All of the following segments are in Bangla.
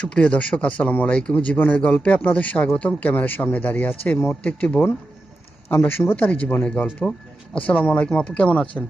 সুপ্রিয় দর্শক আসসালামু আলাইকুম। জীবনের গল্পে আপনাদের স্বাগতম। ক্যামেরার সামনে দাঁড়িয়ে আছে এই মুহূর্তে একটি বোন। আমরা শুনব তারই জীবনের গল্প। আসসালামু আলাইকুম আপু কেমন আছেন?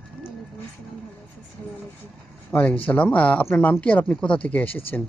ওয়ালাইকুম সালাম। আপনার নাম কি আর আপনি কোথা থেকে এসেছেন?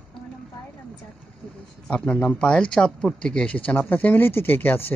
আপনার নাম পায়েল চাঁদপুর থেকে এসেছেন। আপনার ফ্যামিলিতে কে কে আছে?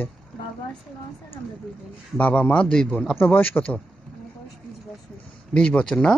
বাবা মা দুই বোন। আপনার বয়স কত? বিশ বছর না?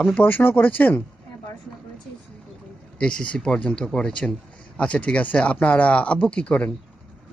আপনি পড়াশোনা করেছেন হ্যাঁ পড়াশোনা করেছি স্কুল পর্যন্ত এসিসি পর্যন্ত করেছেন। আচ্ছা ঠিক আছে। আপনার আব্বু কি করেন?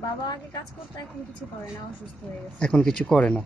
বাবা আগে কাজ করতো এখন কিছু করে না অসুস্থ হয়ে গেছে। এখন কিছু করে না।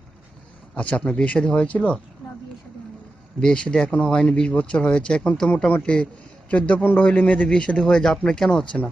আচ্ছা আপনার বিয়ে শাদী হয়েছিল? না বিয়ে শাদী হয়নি। বিয়ে শাদী এখনও হয়নি বিশ বছর হয়েছে। এখন তো মোটামুটি চোদ্দ পনেরো হইলে মেয়েদের বিয়ে শাদী হয়ে যায়। আপনার কেন হচ্ছে না?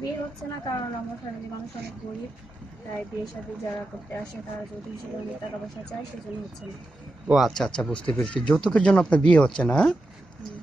বিয়ে হচ্ছে না কারণ আমার ফ্যামিলি মানুষ অনেক গরিব। তাই বিয়ে শাদী যারা করতে আসে তারা যৌতুক হিসেবে টাকা পয়সা চায় সেজন্য হচ্ছে না। ও আচ্ছা আচ্ছা বুঝতে পেরেছি। যৌতুকের জন্য আপনার বিয়ে হচ্ছে না হ্যাঁ?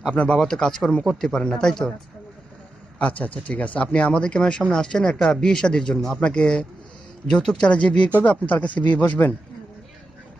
আপনার বাবা তো কাজকর্ম করতে পারেন না তাই তো। আচ্ছা আচ্ছা ঠিক আছে। আপনি আমাদের ক্যামেরার সামনে আসছেন একটা বিয়ে শাদির জন্য। আপনাকে যৌতুক ছাড়া যে বিয়ে করবে আপনি তার কাছে বিয়ে বসবেন।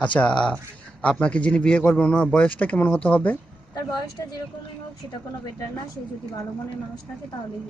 আচ্ছা আপনাকে যিনি বিয়ে করবেন ওনার বয়সটা কেমন হতে হবে? তার বয়সটা যেরকমই হোক সেটা কোনো বেটার না। সে যদি ভালো মনের মানুষ থাকে তাহলেই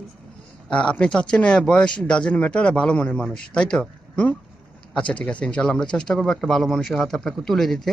আপনি চাচ্ছেন বয়স ডাজেন্ট ম্যাটার ভালো মনের মানুষ তাই তো? হুম? আচ্ছা ঠিক আছে ইনশাল্লাহ আমরা চেষ্টা করব একটা ভালো মানুষের হাতে আপনাকে তুলে দিতে।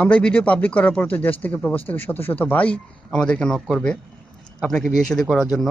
আমরা এই ভিডিও পাবলিক করার পর তো দেশ থেকে প্রবাস থেকে শত শত ভাই আমাদেরকে নক করবে আপনাকে বিয়ে শাদী করার জন্য।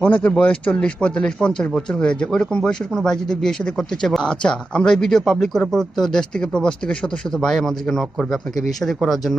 অনেকের বয়স চল্লিশ পঁয়তাল্লিশ পঞ্চাশ বছর হয়ে যায়। ওইরকম বয়সের কোনো ভাই যদি বিয়ে শাদী করতে চায় আচ্ছা আমরা এই ভিডিও পাবলিক করার পর তো দেশ থেকে প্রবাস থেকে শত শত ভাই আমাদেরকে নক করবে আপনাকে বিয়ে শাদী করার জন্য।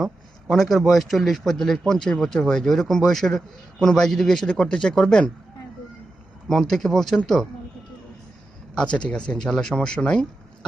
অনেকের বয়স চল্লিশ পঁয়তাল্লিশ পঞ্চাশ বছর হয়ে যায়। ওইরকম বয়সের কোনো ভাই যদি বিয়ে শাদী করতে চায় করবেন? মন থেকে বলছেন তো। আচ্ছা ঠিক আছে ইনশাল্লাহ সমস্যা নাই।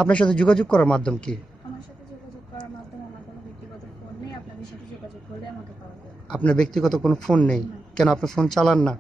আপনার সাথে যোগাযোগ করার মাধ্যম কি আমার সাথে যোগাযোগ করার মাধ্যমে আমার কোনো ব্যক্তিগত ফোন নেই আপনাদের সাথে যোগাযোগ করলে আমাকে পাওয়া যাবে আপনার ব্যক্তিগত কোনো ফোন নেই? কেন আপনি ফোন চালান না।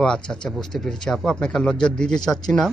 ও আচ্ছা আচ্ছা বুঝতে পেরেছি আপু। আপনাকে আর লজ্জা দিতে চাচ্ছি না।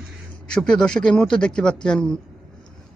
সুপ্রিয় দর্শক এই মুহূর্তে দেখতে পাচ্ছেন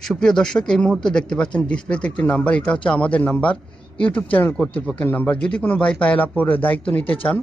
সুপ্রিয় দর্শক এই মুহূর্তে দেখতে পাচ্ছেন ডিসপ্লেতে একটি নাম্বার। এটা হচ্ছে আমাদের নাম্বার ইউটিউব চ্যানেল কর্তৃপক্ষের নাম্বার। যদি কোনো ভাই পায়েল আপুর দায়িত্ব নিতে চান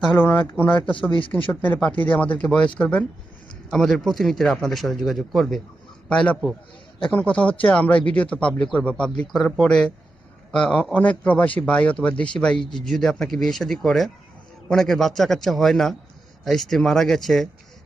তাহলে ওনার ওনার একটা ছবি স্ক্রিনশট মেরে পাঠিয়ে দিয়ে আমাদেরকে বয়স করবেন। আমাদের প্রতিনিধিরা আপনাদের সাথে যোগাযোগ করবে। পায়েল আপু এখন কথা হচ্ছে আমরা এই ভিডিও তো পাবলিক করব। পাবলিক করার পরে অনেক প্রবাসী ভাই অথবা দেশি ভাই যদি আপনাকে বিয়ে শাদী করে অনেকের বাচ্চা কাচ্চা হয় না স্ত্রী মারা গেছে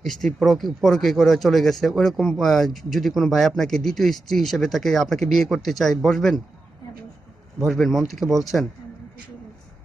স্ত্রী পরকি- করে চলে গেছে ওরকম যদি কোনো ভাই আপনাকে দ্বিতীয় স্ত্রী হিসেবে তাকে আপনাকে বিয়ে করতে চায় বসবেন? হ্যাঁ বসবেন মন থেকে বলছেন? হ্যাঁ।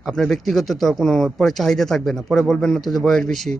আপনার ব্যক্তিগত তো কোনো পরে চাহিদা থাকবে না পরে বলবেন না তো যে বয়স বেশি।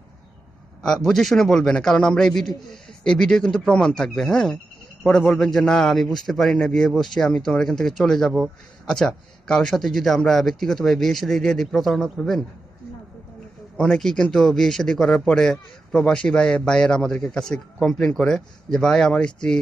বুঝে শুনে বলবে না কারণ আমরা এই ভিডিও এই ভিডিও কিন্তু প্রমাণ থাকবে হ্যাঁ? পরে বলবেন যে না আমি বুঝতে পারি না বিয়ে বসছি আমি তোমার এখান থেকে চলে যাব। আচ্ছা কারোর সাথে যদি আমরা ব্যক্তিগতভাবে বিয়ে সাথে দিয়ে দিই প্রতারণা করবেন। অনেকেই কিন্তু বিয়ে শাদী করার পরে প্রবাসী ভাই ভাইয়ের আমাদেরকে কাছে কমপ্লেন করে যে ভাই আমার স্ত্রী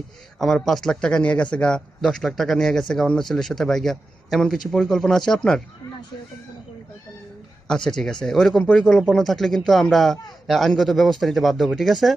আমার পাঁচ লাখ টাকা নিয়ে গেছে গা দশ লাখ টাকা নিয়ে গেছে গা অন্য ছেলের সাথে ভাইগা এমন কিছু পরিকল্পনা আছে আপনার? আচ্ছা ঠিক আছে। ওইরকম পরিকল্পনা থাকলে কিন্তু আমরা আইনগত ব্যবস্থা নিতে বাধ্য হব ঠিক আছে?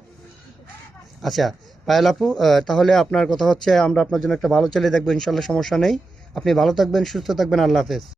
আচ্ছা পায়েল আপু তাহলে আপনার কথা হচ্ছে আমরা আপনার জন্য একটা ভালো ছেলে দেখব, ইনশাল্লাহ সমস্যা নেই। আপনি ভালো থাকবেন, সুস্থ থাকবেন, আল্লাহ হাফেজ।